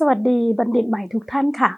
สวัสดีบัณฑิตใหม่ทุกท่านค่ะ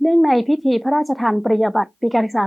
เนื่องในพิธีพระราชทานปริญญาบัตรปีการศึกษา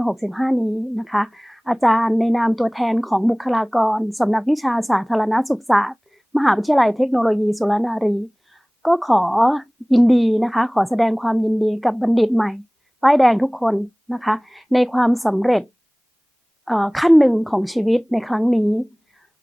2565 นี้นะคะ อาจารย์ในนามตัวแทนของบุคลากรสำนักวิชาสาธารณสุขศาสตร์ มหาวิทยาลัยเทคโนโลยีสุรนารี ก็ขอยินดีนะคะ ขอแสดงความยินดีกับบัณฑิตใหม่ ป้ายแดงทุกคนนะคะ ในความสำเร็จขั้นหนึ่งของชีวิตในครั้งนี้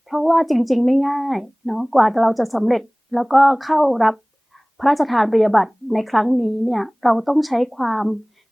เพราะว่าจริงๆไม่ง่ายเนาะกว่าเราจะสำเร็จแล้วก็เข้ารับ พระราชทานปริญญาบัตรในครั้งนี้เนี่ยเราต้องใช้ความ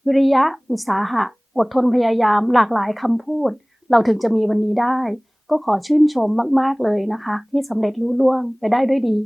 วิริยะอุตสาหะ อดทนพยายามหลากหลายคำพูด เราถึงจะมีวันนี้ได้ ก็ขอชื่นชมมาก ๆเลยนะคะ ที่สำเร็จรุ่ล่วงไปได้ด้วยดี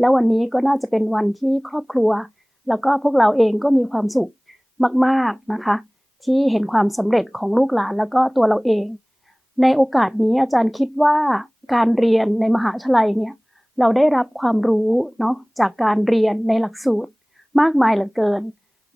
แล้ววันนี้ก็น่าจะเป็นวันที่ครอบครัว แล้วก็พวกเราเองก็มีความสุขมากๆนะคะ ที่เห็นความสำเร็จของลูกหลานแล้วก็ตัวเราเอง ในโอกาสนี้อาจารย์คิดว่าการเรียนในมหาวิทยาลัยเนี่ย เราได้รับความรู้เนาะจากการเรียนในหลักสูตร มากมายเหลือเกิน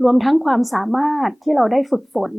รวมทั้งความสามารถที่เราได้ฝึกฝน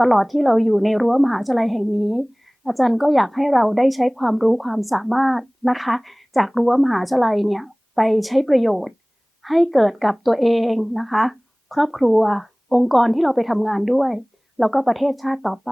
ตลอดที่เราอยู่ในรั้วมหาวิทยาลัยแห่งนี้ อาจารย์ก็อยากให้เราได้ใช้ความรู้ความสามารถนะคะ จากรั้วมหาวิทยาลัยเนี่ยไปใช้ประโยชน์ ให้เกิดกับตัวเองนะคะ ครอบครัวองค์กรที่เราไปทำงานด้วย แล้วก็ประเทศชาติต่อไป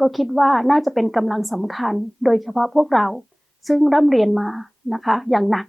ก็คิดว่าน่าจะเป็นกำลังสำคัญ โดยเฉพาะพวกเรา ซึ่งร่ำเรียนมานะคะอย่างหนัก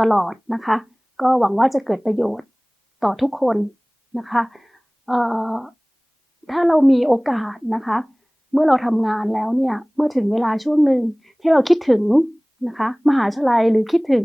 ตลอดนะคะ ก็หวังว่าจะเกิดประโยชน์ต่อทุกคนนะคะถ้าเรามีโอกาสนะคะ เมื่อเราทำงานแล้วเนี่ยเมื่อถึงเวลาช่วงหนึ่งที่เราคิดถึงนะคะมหาวิทยาลัยหรือคิดถึง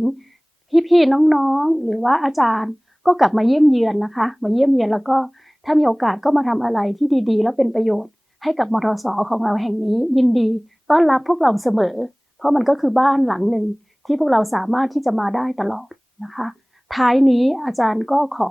พี่ๆน้องๆ หรือว่าอาจารย์ก็กลับมาเยี่ยมเยือนนะคะ มาเยี่ยมเยือนแล้วก็ถ้ามีโอกาสก็มาทำอะไรที่ดีๆ แล้วเป็นประโยชน์ให้กับมทสของเราแห่งนี้ยินดี ต้อนรับพวกเราเสมอ ราะมันก็คือบ้านหลังหนึ่งที่พวกเราสามารถที่จะมาได้ตลอดนะคะ ท้ายนี้อาจารย์ก็ขอ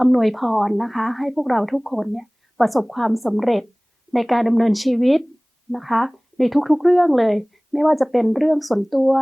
อำนวยพรนะคะ ให้พวกเราทุกคนเนี่ยประสบความสำเร็จในการดำเนินชีวิตนะคะ ในทุกๆเรื่องเลย ไม่ว่าจะเป็นเรื่องส่วนตัว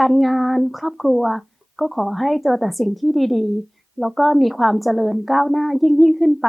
การงาน ครอบครัว ก็ขอให้เจอแต่สิ่งที่ดีๆ แล้วก็มีความเจริญก้าวหน้ายิ่งยิ่งขึ้นไป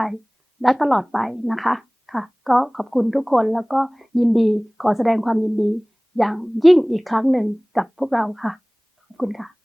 และตลอดไปนะคะค่ะ ก็ขอบคุณทุกคนแล้วก็ยินดีขอแสดงความยินดี อย่างยิ่งอีกครั้งหนึ่งกับพวกเราค่ะ ขอบคุณค่ะ